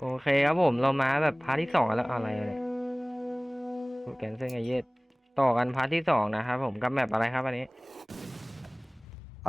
โอเคครับผมเรามาแบบพาร์ทที่สองกันแล้วอะไรเนี่ยโปรแกรมเส้นไงเย็ดต่อกันพาร์ทที่สองนะครับผมกับแมปอะไรครับอันนี้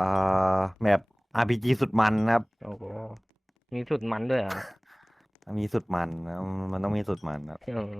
อ่าแมป RPG สุดมันนะครับ โอ้โหมีสุดมันด้วยเหรอะมีสุดมันนะมันต้องมีสุดมันนะครับเออ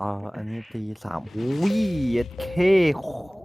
อ่าอันนี้ตีสามอุ้ยเอ็ดเค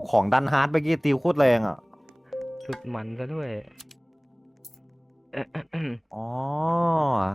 ของดันฮาร์ดเมื่อกี้ตีโคตรแรงอะสุดมันซะด้วยเอ่ออ๋อ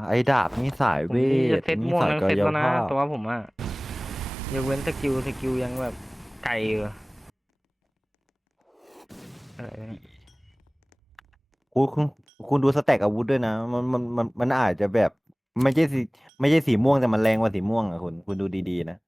ไอ้ดาบนี่สายผมเวนี่จะทเซตนี่ม่วงสายทั้งกาเซตยแล้วนะภาพตัวผมอะยกเว้นสกิลสกิลยังแบบไกลอยู่อะไรวะเนี่ยคุณคุณคุณดูสแต็กอาวุธด้วยนะ มันมันมันมันอาจจะแบบ ไม่ใช่สีไม่ใช่สีม่วงแต่มันแรงกว่าสีม่วงอะคุณคุณดูดีๆนะ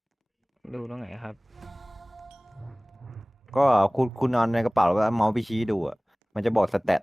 ดูตรงไหนครับ ก็คุณคุณเอาในกระเป๋าแล้วก็เอาเมาส์ไปชี้ดูอะมันจะบอกสแตท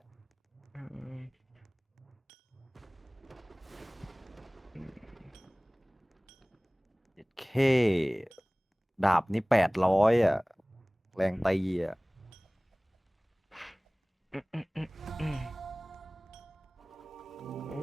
อืม เคดาบนี่แปดร้อยอะ แรงตีอะอืมโอ้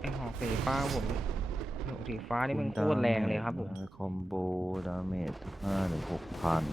ไอหอกสีฟ้าผมหอกสีฟ้านี่มันโคตรแรงเลยครับผม คอมโบดาเมจห้าถึงหกพัน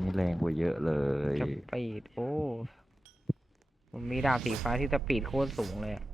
นี่แรงกว่าเยอะเลยสปีดโอ้ ผมมีดาบสีฟ้าที่สปีดโคตรสูงเลยอะ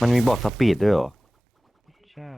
มันมีบอกสปีดด้วยเหรอ ใช่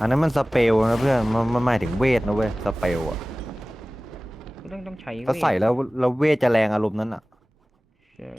อันนั้นมันสเปลนะเพื่อน มันมันหมายถึงเวทนะเว้ย สเปลอะเรื่องต้องใช้ถ้าเวทใส่แล้วแล้วเวทจะแรงอารมณ์นั้นอะใช่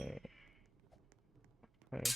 เฮ้ย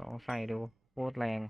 ลองใส่ดูโคตรแรง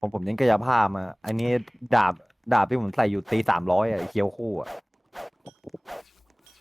ผมผมยังกายภาพมา อันนี้ดาบดาบที่ผมใส่อยู่ตีสามร้อยอะไอ้เคียวคู่อะ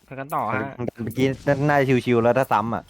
ไปกันต่อฮะ เมื่อกี้น่าจะชิวๆแล้วถ้าซ้ำอะ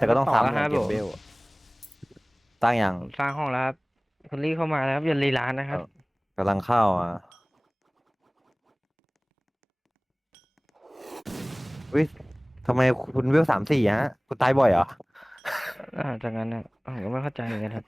แต่ก็ต้องต่อแล้วซ้ำฮะอะเก็ผบมเบลอะตั้งอย่างผมสร้างห้องแล้วครับคุณรีบเข้ามาแล้วครับอย่าลีลานะครับเออกำลังเข้าอะวิทำไมคุณเวลสามสี่ฮะ คุณตายบ่อยเหรออ่าจากนั้นนะผมก็ไม่เข้าใจเหมือนกันครับ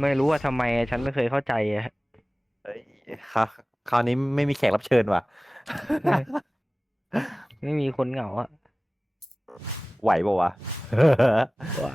ไม่รู้ว่าทำไมฉันไม่เคยเข้าใจอะเอ้ยคราวคราวนี้ไม่มีแขกรับเชิญว่ะ ไม่มีคนเหงาอะ ไหวป่าวะหวะ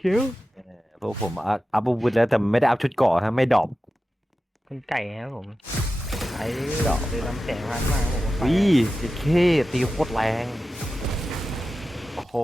คิวเออพวกผมอัพอัพอาวุธแล้วแต่ไม่ได้อัพชุดเกราะฮะไม่ดรอป คุณไก่ครับผมไอ้ดอกเลยลำแสงพันมากผมว่าไปวิจิเคตีโคตรแรง โอ้โห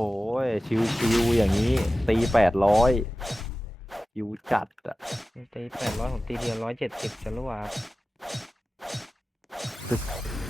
ชิวชิวๆอย่างนี้ ตีแปดร้อยชิวจัดอะตีแปดร้อยผมตีเดียวร้อยเจ็ดสิบจะรู้ว่า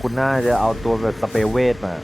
คุณน่าจะเอาตัวแบบสเปรย์เวทมา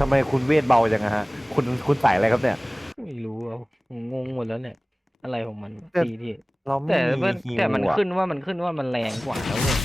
ทำไมคุณเวทเบาจังอะฮะ คุณคุณใส่อะไรครับเนี่ย ไม่รู้อะผมงงหมดแล้วเนี่ย อะไรของมันแต่ ตีที่เราไม่แต่มีมันฮิวแต่มันอะขึ้นว่ามันขึ้นว่ามันแรงกว่าแล้วเว้ย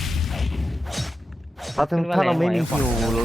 ถ้าถ้าขึ้นว่าถ้าเราไม่แรงมีกว่า ฮิวเรา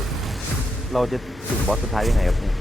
เราจะถึงบอสสุดท้ายยังไงครับเนี่ย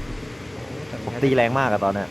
โอ้แต่ผมมันตีแรงมากอะตอนเนี้ย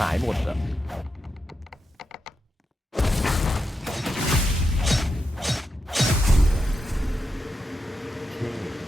หายหมดอะ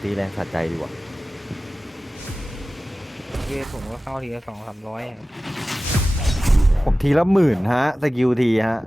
ตีแรงสะใจดีว่ะเวทผมก็เข้าทีละสองสามร้อยอะผมทีละหมื่นฮะสกิลทีฮะ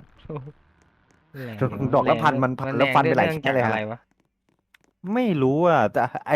แรงดอกละพันมันแรงแล้วฟันไปหลายเรื่องแค่เลยฮะ อะไรวะไม่รู้อะแต่ไอ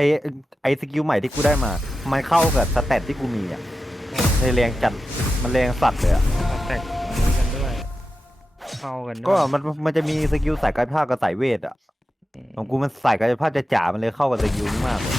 ไอสกิลใหม่ที่กูได้มา มันเข้ากับสเตตที่กูมีอะในแรงจัดมันแรงสัตว์เลยอะแตกอันนี้กันด้วยเข้ากันด้วยก็มันมันจะมีสกิลสายกายภาพกับสายเวทอะ ของกูมันสายกายภาพจะจ๋ามันเลยเข้ากับสกิลนี้มากเลย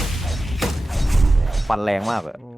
ฟันแรงมากเลยโอ้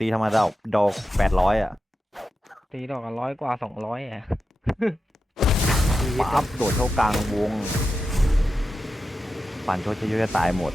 ตีธรรมดาดอกแปดร้อยอะ ตีดอกละร้อยกว่าสองร้อยอะปั๊บโดดเข้ากลางวงปั่นโชดจะยุ่จะตายหมด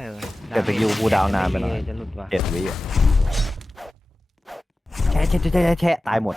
เออแต่สกิลกูดาวนานไปหน่อยจะหลุดว่ะเจ็ดวิอะแช่แช่แช่แช่แช่ตายหมด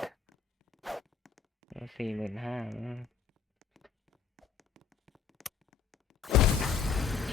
สี่หมื่นห้า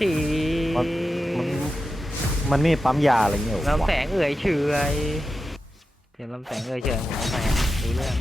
ฉีมันมันมันไม่มีปั๊มยาอะไรเงี้ยเหรอลำวะ แสงเอ่ยเฉยเดี๋ยวลำแสงเอ่ยเฉยผมเอาไปดูเรื่อง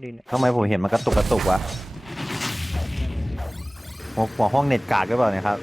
ดดินอะทำไมผมเห็นมันกระตุกกระตุกวะหัวหัวห้องเน็ตกากหรือเปล่าเนี่ยครับ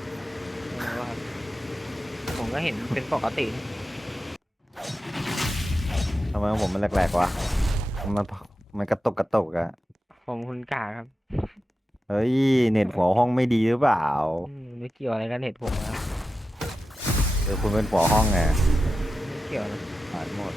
ไม่รู้ว่าครับ ผมก็เห็นเป็นปกตินะทำไมของผมมันแหลกๆวะ มันมันกระตุกกระตุกอะผมคุณกาครับเฮ้ย เน็ตหัวห้องไม่ดีหรือเปล่าอืมไม่เกี่ยวอะไรกันเห็นผมครับเออคุณเป็นหัวห้องไงไม่เกี่ยวนะหายหมด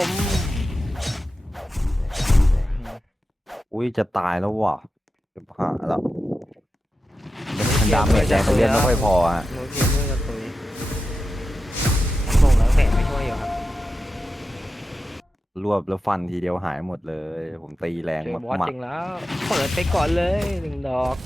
ผมอืมอุ้ยจะตายแล้วว่ะเกือบหาแล้วมันดาเมจแรงแต่เลือดไม่ค่อยพอฮะโนเกมเมอร์จะตุยผมส่งแล้วแสงไม่ช่วยอยู่ครับรวบแล้วฟันทีเดียวหายหมดเลย ผมตีแรงเจอมากบอสมากจริงแล้ว เปิดไปก่อนเลยหนึ่งดอก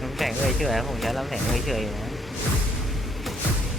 น้ำแข็งเอ่ยเฉยผมใช้น้ำแข็งเอ่ยเฉยอยู่นะ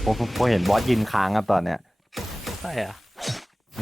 ผมผมเห็นบอสยืนค้างครับตอนเนี้ยใช่เหรอ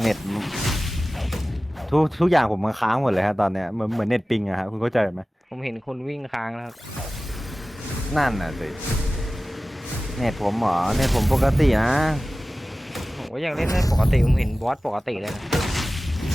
เน็ตมันทุกทุกอย่างผมมันค้างหมดเลยฮะตอนเนี้ยเหมือนเหมือนเน็ตปิงอะฮะคุณเข้าใจไหมผมเห็นคนวิ่งค้างแล้วครับนั่นน่ะสิเน็ตผมเหรอเน็ตผมปกตินะผมก็ยังเล่นได้ปกติผมเห็นบอสปกติเลยนะ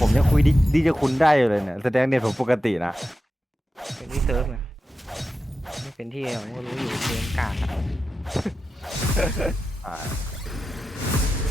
ผมยังคุยดิดิจะคุณได้อยู่เลยเนี่ยแสดงเน็ตผมปกตินะเป็นที่เซิร์ฟไงไม่เป็นที่ผมก็รู้อยู่เกมกากครับ อ่า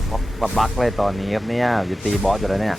บล็อกบักบักเลยตอนนี้ครับเนี่ยจะตีบอสอยู่แล้วเนี่ย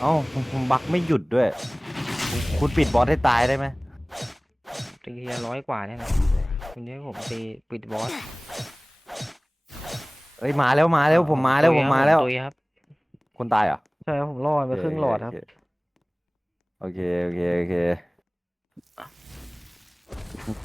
เอ้าผมผมบักไม่หยุดด้วย คุณคุณปิดบอสให้ตายได้ไหมตีทีละร้อยกว่าเนี่ยนะคุณจะให้ผมตีปิดบอสเอ้ยมาแล้วมาแล้วผมมาแล้วผมมาแล้ว ตุยครับคนตายเหรอใช่ครับผมรอดไปครึ่งหลอดครับโอเคโอเคโอเค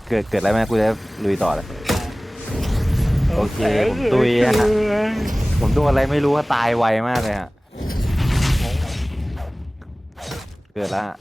เกิดเกิดอะไรไหมกูจะลุยต่อเลย โอเคผมตุยอะผมดูอะไรไม่รู้ว่าตายไวมากเลยฮะเกิดแล้วฮะ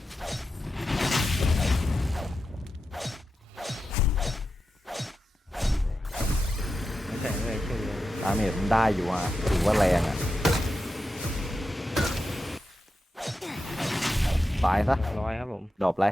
ไม่ใช่เลยชื่อดาเมจมันได้อยู่อะถือว่าแรงอะตายซะร้อยครับผม ดรอปไร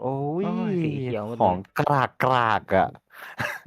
โอ้ยโอ้ยสีเขียวหมดเลย ของกรากกรากอะ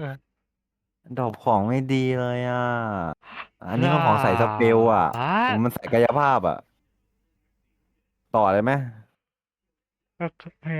ฮะ ดรอปของไม่ดีเลยอะ อันนี้ก็ของใส่สเปลอะ อ่าผมมันใส่กายภาพอะ ต่อเลยไหม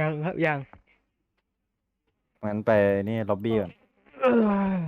ยังครับยังงั้นไปนี่ล็อบบี้ก่อนเอ้ย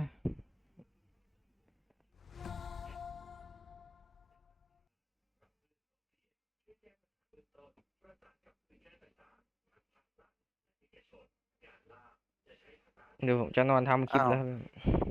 เดี๋ยวผมจะนอนทำคลิปแล้วครับ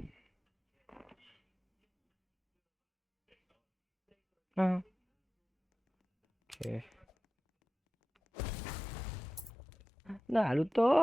อ้าวโอเคนารูโตะ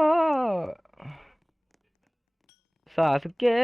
ซาสึเกะ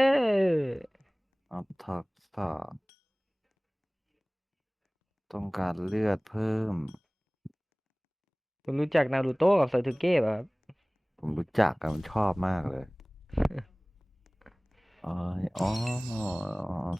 อัพทักษะต้องการเลือดเพิ่ม คุณรู้จักนารูโตะกับซาสึเกะป่ะครับผมรู้จักกันผมชอบมากเลย อ๋ออ๋อ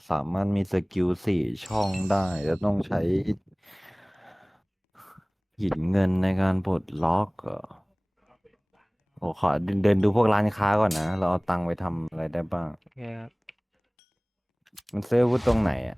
สามารถมีสกิลสี่ช่องได้แล้วต้องใช้หินเงินในการปลดล็อกเหรอโอ้ขอเดินดูพวกร้านค้าก่อนนะ เราเอาตังค์ไปทำอะไรได้บ้าง โอเคครับมันซื้ออาวุธตรงไหนอะ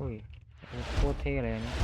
อุ้ยโคตรเท่เลยอันนี้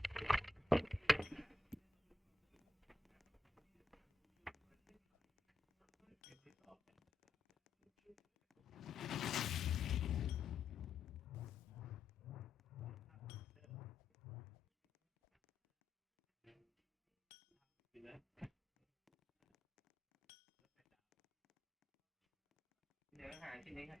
เดี๋ยวหาที่นี้ครับ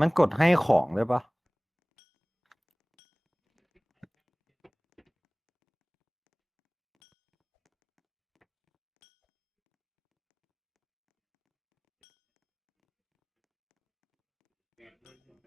มันกดให้ของได้ปะ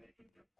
making them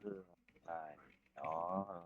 คือลายอ๋อ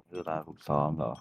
คือลาฝึกซ้อมเหรอ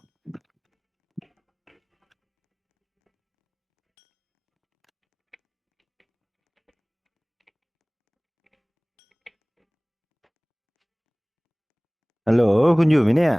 ฮัลโหล คุณอยู่ไหมเนี่ย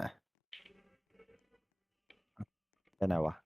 ไปไหนวะ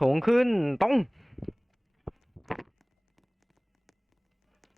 ถงขึ้นต้อง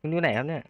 คุณอยู่ไหนครับเนี่ย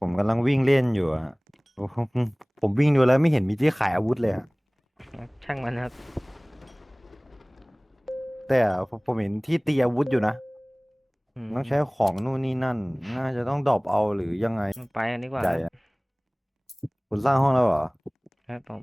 ผมกำลังวิ่งเล่นอยู่อะผมผมวิ่งดูแล้วไม่เห็นมีที่ขายอาวุธเลยอะช่างมันนะครับแต่ผมผมเห็นที่ตีอาวุธอยู่นะ มต้องใช้ของนู่นนี่นั่น น่าจะต้องดรอปเอาหรือยังไงไปกันดีกว่าใจครับอะคุณสร้างห้องแล้วเหรอ ครับผม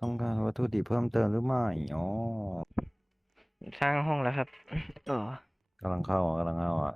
ต้องการวัตถุดิบเพิ่มเติมหรือไม่ อ๋อ สร้างห้องแล้วครับเออกำลังเข้าอะกำลังเข้าอะ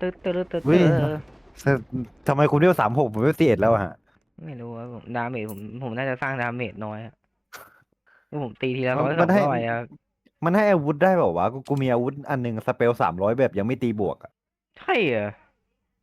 ตึ๊ดตึ๊ดตึ๊ดตึ๊ดเฮ้ย ตึ๊ดแต่ทำไมคุณเรียกสามหกผมเรียกสี่เอ็ดแล้วอะฮะไม่รู้ครับผมดาเมจผมผมน่าจะสร้างดาเมจน้อยอะคือผมตีทีละมันร้อยสมัอนงให้ร้อยครับมันให้อาวุธได้เปล่าวะกูกูมีอาวุธอันหนึ่งสเปลสามร้อยแบบยังไม่ตีบวกอะใช่เหรอ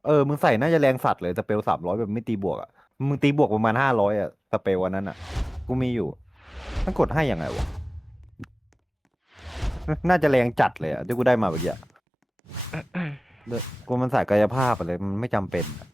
เออมึงใส่น่าจะแรงสัตว์เลยสเปลสามร้อยแบบไม่ตีบวกอะ มึงตีบวกประมาณห้าร้อยอะสเปลวันนั้นอะกูมีอยู่มันกดให้ยังไงวะ น่าจะแรงจัดเลยอะที่กูได้มาเมื่อกี้อะเดี๋ยวกูมันใส่กายภาพอะไรมันไม่จำเป็นอะ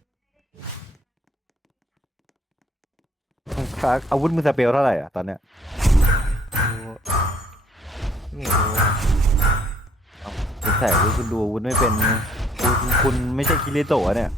ค่าอาวุธมึงสเปลเท่าไหร่อะตอนเนี้ยรู้ไม่รู้อะคุณใส่อาวุธคุณดูอาวุธไม่เป็น คุณคุณไม่ใช่คิริโตะเนี่ย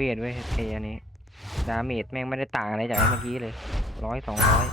เวทไว้ยเออันนี้ ดาเมจแม่งไม่ได้ต่างอะไรจากไอ้เมื่อกี้เลยร้อยสองร้อย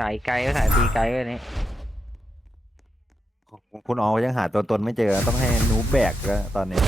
สายไกลก็สายตีไกลก็อันนี้คุณออมยังหาตัวตนไม่เจอต้องให้นูแบกแล้วตอนนี้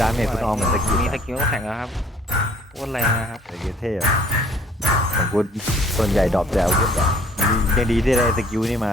ดาเมจคุณออมเหมือนสกิลมีอะสกิลแข่งแล้วครับโคตรแรงนะครับสกิลเท่อะของคุณส่วนใหญ่ดรอปแต่อาวุธอะยังดีที่ได้สกิลนี่มา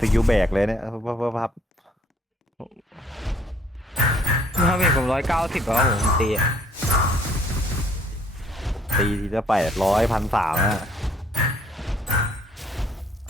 สกิลแบกเลยเนี่ยพับพับพับ ถ้าเป็นผมร้อยเก้าสิบแล้วผมตีอะตีทีละแปดร้อยพันสามอะ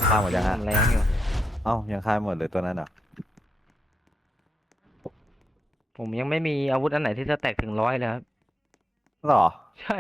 ข้ามหมดยังฮะ ผมแรงอยู่ เอ้า ยังข้ามหมดเลยตัวนั้นอะผมยังไม่มีอาวุธอันไหนที่จะแตกถึงร้อยเลยครับ หรอ ใช่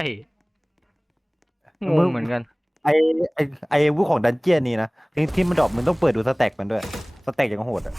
งมึงงเหมือนกัน ไอไอไออาวุธของดันเจียนนี่นะที่ที่มันดรอปมึงต้องเปิดดูสแต็กมันด้วย สแต็กอย่างโหดอะ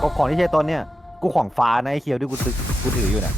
ก็ของที่ใช้ตอนเนี้ย กูของฟ้านะไอเคียวที่กูซื้อกูถืออยู่เนี่ย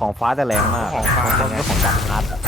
ของฟ้าแต่แรงมากของฟ้าเพราะมันของดังนัดอะ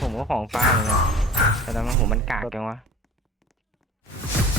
ผมก็ของฟ้าเหมือนกันแต่ตอนนั้นผมมันกากจังวะ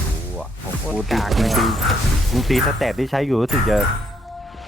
กูอะของโคตรกูตีกากกูเลยตีกูตีสแต็กที่ใช้อยู่รู้สึกจะ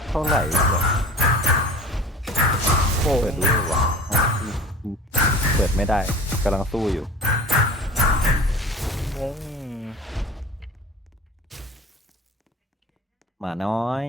เท่าไหร่วะโอ้เปิดดูดีกว่าเปิดไม่ได้กำลังสู้อยู่งงหมาน้อย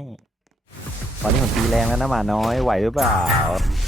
ตอนนี้ผมตีแรงแล้วนะหมาน้อยไหวหรือเปล่า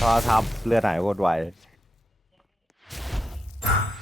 ทอทับเลือดไหนโคตรไหว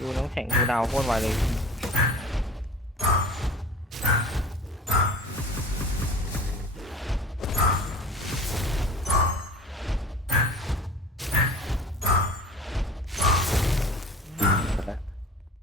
ดูน้ำแข็งดูดาวโคตรไวเลย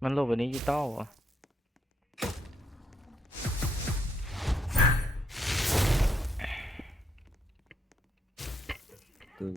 มันโหลดเป็นดิจิตอลเหรอะคือ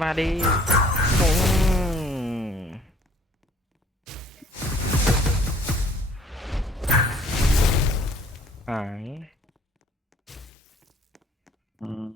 มาดิงงหายอืม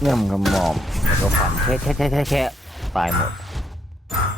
เงื่อมกระหม่อมแล้วก็ฝันแค่แค่แค่แค่แค่ตายหมด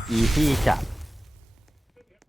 อีซี่จัด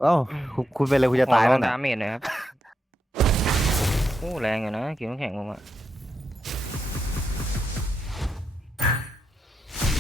เอ้าคุณคุณเป็นอะไรคุณจะตายขอลแล้อวงนะ ดาเมจหน่อยครับโอ้แรงอยู่นะกินน้ำแข็งผมอะ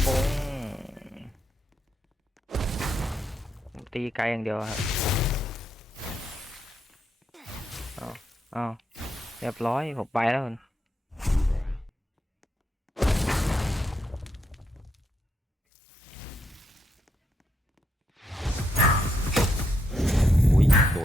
บงตีไกลอย่างเดียวครับเอาเอาเรียบร้อยผมไปแล้วคุณ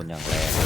นอย่างแรงเลย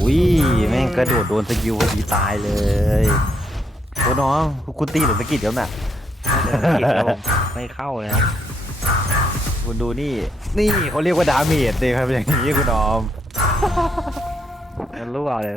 อุ้ย งกระโดดโดนสกิลพอดีตายเลยโอ้น้องคุณตีหรือสกิลเดี๋ยวน่ะเดินผิดแล้วผมไม่เข้าเลยนะคุณดูนี่ นี่เขาเรียกว่าดาเมจเลยครับอย่างนี้คุณออมมันรั่วเลย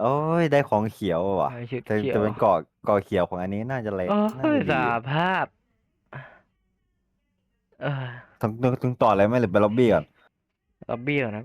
โอ้ยได้ของเขียวว่ะไอ้ชุดจะเขียวจะเป็นเกาะเกาะเขียวของอันนี้น่าจะแรงโอ้น่ายจะดีสาภาพเออถึงถึงถึงต่ออะไรไหมหรือไปล็อบบี้ก่อนล็อบบี้ก่อนนะ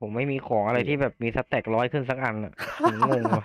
ผมไม่มีของอะไรที่แบบมีสแต็กร้อยขึ้นสักอันอะผมงงว่ะ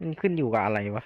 มันขึ้นอยู่กับอะไรวะ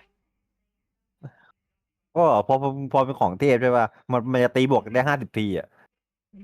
ก็พอพอพอเป็นของเทพใช่ป่ะมันมันจะตีบวกได้ห้าสิบทีอะ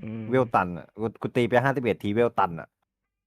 อืมเวลตันอะกูกูตีไปห้าสิบเอ็ดทีเวลตันอะ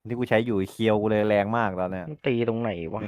ที่กูใช้อยู่เคียวกูเลยแรงมากตอนเนี้ยมันตีตรงไหนวะ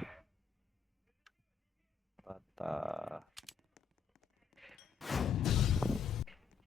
เอ่อ